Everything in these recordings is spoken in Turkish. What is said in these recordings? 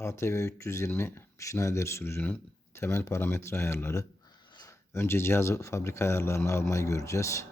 ATV 320 Schneider sürücünün temel parametre ayarları. Önce cihazı fabrika ayarlarını almayı göreceğiz.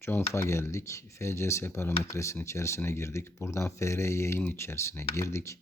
Confa geldik. FCS parametresinin içerisine girdik. Buradan FRY'in içerisine girdik.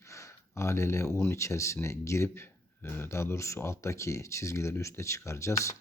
ALLU'nun içerisine girip e, daha doğrusu alttaki çizgileri üste çıkaracağız.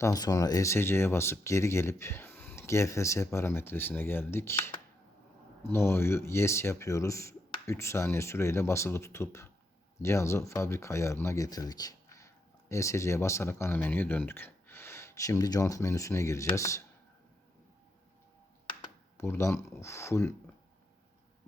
Daha sonra ESC'ye basıp geri gelip GFS parametresine geldik. No'yu yes yapıyoruz. 3 saniye süreyle basılı tutup cihazı fabrika ayarına getirdik. ESC'ye basarak ana menüye döndük. Şimdi Jonf menüsüne gireceğiz. Buradan full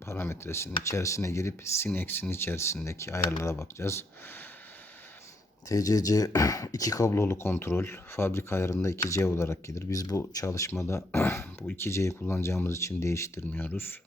parametresinin içerisine girip Synex'in içerisindeki ayarlara bakacağız. TCC 2 kablolu kontrol fabrika ayarında 2C olarak gelir. Biz bu çalışmada bu 2C'yi kullanacağımız için değiştirmiyoruz.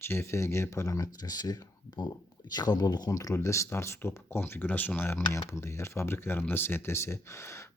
CFG parametresi bu iki kablolu kontrolde start stop konfigürasyon ayarının yapıldığı yer. Fabrika ayarında STS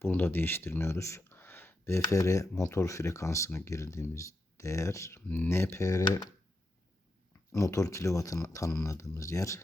bunu da değiştirmiyoruz. BFR motor frekansını girdiğimiz değer. NPR motor kilovatını tanımladığımız yer.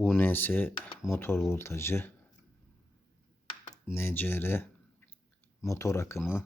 UNS motor voltajı. NCR motor akımı.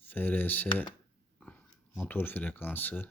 FRS motor frekansı.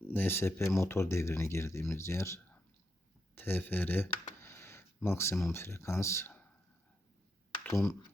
NSP motor devrini girdiğimiz yer. TFR maksimum frekans. Tun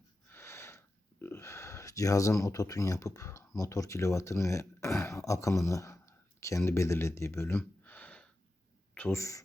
cihazın ototun yapıp motor kilovatını ve akımını kendi belirlediği bölüm. Tuz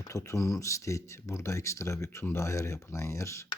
Ototun state burada ekstra bir tunda ayar yapılan yer.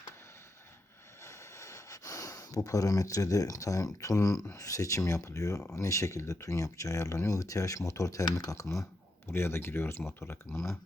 Bu parametrede time, tun seçim yapılıyor. Ne şekilde tun yapacağı ayarlanıyor. ITH motor termik akımı. Buraya da giriyoruz motor akımına.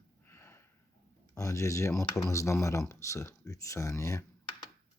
ACC motorun hızlanma rampası 3 saniye.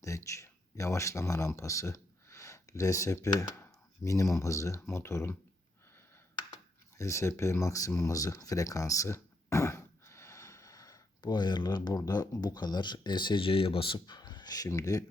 Deç yavaşlama rampası. LSP minimum hızı motorun. LSP maksimum hızı frekansı. bu ayarlar burada bu kadar. ESC'ye basıp şimdi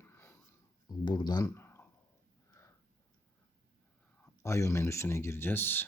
buradan IO menüsüne gireceğiz.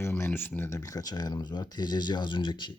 IO menüsünde de birkaç ayarımız var. TCC az önceki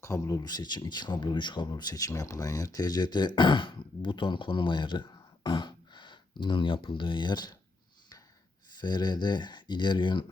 kablolu seçim, iki kablolu, üç kablolu seçim yapılan yer. TCT buton konum ayarının yapıldığı yer. FRD ileri yön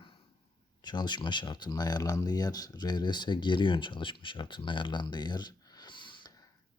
çalışma şartının ayarlandığı yer. RRS geri yön çalışma şartının ayarlandığı yer.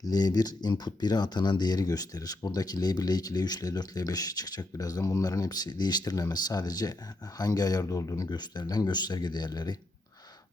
L1 input 1'e atanan değeri gösterir. Buradaki L1, L2, L3, L4, L5 çıkacak birazdan. Bunların hepsi değiştirilemez. Sadece hangi ayarda olduğunu gösterilen gösterge değerleri.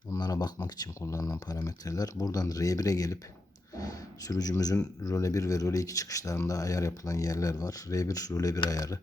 Bunlara bakmak için kullanılan parametreler. Buradan R1'e gelip sürücümüzün role 1 ve role 2 çıkışlarında ayar yapılan yerler var. R1 role 1 ayarı.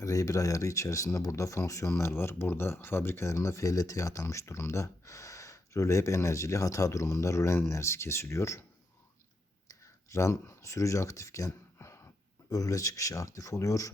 R1 ayarı içerisinde burada fonksiyonlar var. Burada fabrika ayarında FLT atanmış durumda. Röle hep enerjili. Hata durumunda röle enerjisi kesiliyor. RAN sürücü aktifken röle çıkışı aktif oluyor.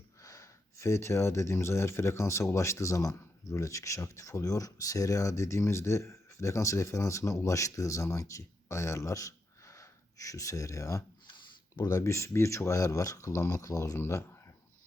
FTA dediğimiz ayar frekansa ulaştığı zaman röle çıkışı aktif oluyor. SRA dediğimizde frekans referansına ulaştığı zamanki ayarlar. Şu SRA. Burada bir birçok ayar var kullanma kılavuzunda.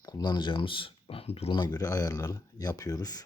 Kullanacağımız duruma göre ayarları yapıyoruz.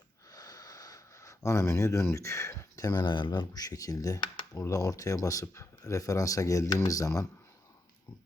Ana menüye döndük. Temel ayarlar bu şekilde. Burada ortaya basıp referansa geldiğimiz zaman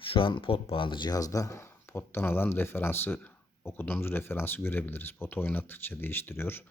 şu an pot bağlı cihazda pottan alan referansı okuduğumuz referansı görebiliriz. Potu oynattıkça değiştiriyor.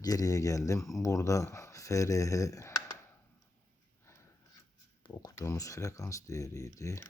Geriye geldim. Burada FRH okuduğumuz frekans değeriydi.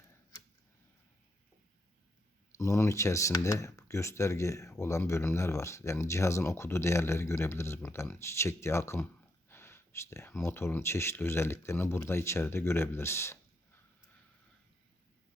Non'un içerisinde gösterge olan bölümler var. Yani cihazın okuduğu değerleri görebiliriz buradan. Çektiği akım, işte motorun çeşitli özelliklerini burada içeride görebiliriz.